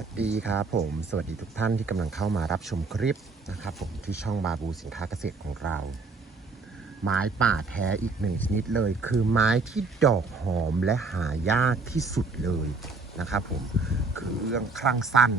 วัสดีครับผม สวัสดีทุกท่านที่กำลังเข้ามารับชมคลิปนะครับผมที่ช่องบาบูสินค้าเกษตรของเรา ไม้ป่าแท้อีกหนึ่งชนิดเลย คือไม้ที่ดอกหอมและหายากที่สุดเลยนะครับผมคือเรื่องคลั่งสั้น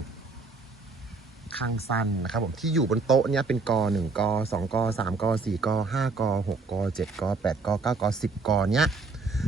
คลั่งสั้นนะครับผมที่อยู่บนโต๊ะเนี้ยเป็นกอหนึ่งกอสองกอสามกอสี่กอห้ากอหกกอเจ็ดกอแปดกอเก้ากอสิบกอเนี้ย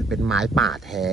เป็นไม้ป่าแท้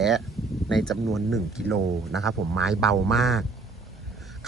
ในจำนวน 1 กิโลนะครับผมไม้เบามาก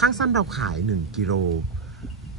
ข้างสั้นเราขาย 1 กิโล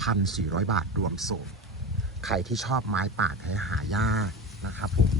พันสี่บาทรวมส่งใครที่ชอบไม้ป่าแท้หายากนะครับผม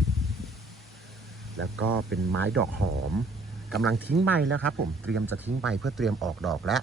แล้วก็เป็นไม้ดอกหอมกำลังทิ้งใบแล้วครับผมเตรียมจะทิ้งใบเพื่อเตรียมออกดอกแล้ว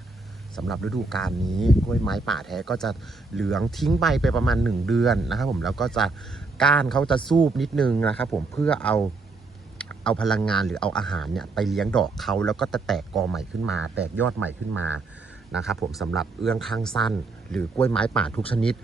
สำหรับฤดูกาลนี้กล้วยไม้ป่าแท้ก็จะเหลืองทิ้งใบไปประมาณ 1 เดือนนะครับ ผมแล้วก็จะก้านเขาจะสูบนิดนึงนะครับ ผมเพื่อเอาเอาพลังงานหรือเอาอาหารเนี่ยไปเลี้ยงดอกเขาแล้วก็จะแตกกอใหม่ขึ้นมา แตกยอดใหม่ขึ้นมา นะครับผมสำหรับเอื้องข้างสั้น หรือกล้วยไม้ป่าทุกชนิด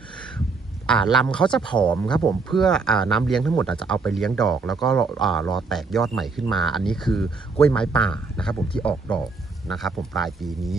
ลำเขาจะผอมครับผมเพื่ออน้ำเลี้ยงทั้งหมดอาจจะเอาไปเลี้ยงดอก แล้วก็รออรอแตกยอดใหม่ขึ้นมา อันนี้คือกล้วยไม้ป่านะครับผมที่ออกดอกนะครับผมปลายปีนี้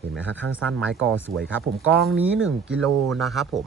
เห็นไหมฮะข้างสั้นไม้กอสวยครับผมกองนี้ 1กิโลนะครับผม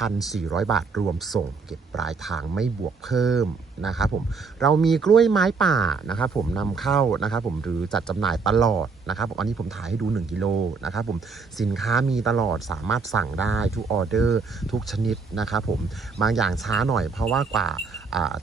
1,400 บาทรวมส่งเก็บปลายทางไม่บวกเพิ่มนะครับผมเรามีกล้วยไม้ป่านะครับผมนำเข้านะครับผมหรือจัดจำหน่ายตลอดนะครับผมอันนี้ผมถ่ายให้ดู 1กิโลนะครับผมสินค้ามีตลอดสามารถสั่งได้ทุกออเดอร์ ทุกชนิดนะครับผมบางอย่างช้าหน่อยเพราะว่ากว่า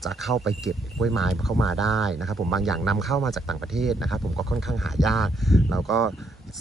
จะเข้าไปเก็บกล้วยไม้เข้ามาได้นะครับผมบางอย่างนำเข้ามาจากต่างประเทศนะครับผมก็ค่อนข้างหายากเราก็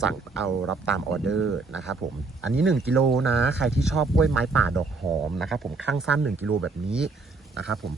สั่งเอารับตามออเดอร์นะครับผม อันนี้ 1กิโลนะ ใครที่ชอบกล้วยไม้ป่าดอกหอมนะครับผมข้างสั้น 1กิโลแบบนี้นะครับผม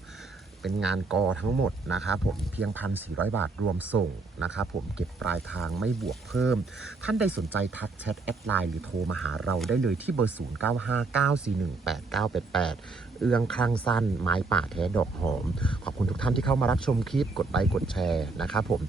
เป็นงานกอทั้งหมดนะครับผมเพียง 1,400 บาทรวมส่งนะครับผมเก็บปลายทางไม่บวกเพิ่ม ท่านใดสนใจทักแชทแอดไลน์หรือโทรมาหาเราได้เลยที่เบอร์ 0959418988 เอื้องคลั่งสั้น ไม้ป่าแท้ดอกหอม ขอบคุณทุกท่านที่เข้ามารับชมคลิปกดไลค์กดแชร์นะครับผม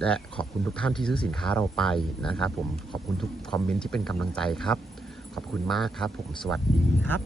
และขอบคุณทุกท่านที่ซื้อสินค้าเราไปนะครับผมขอบคุณทุกคอมเมนต์ที่เป็นกำลังใจครับ ขอบคุณมากครับ ผมสวัสดีครับ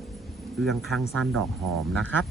เอื้องคลังสั้นดอกหอมนะครับ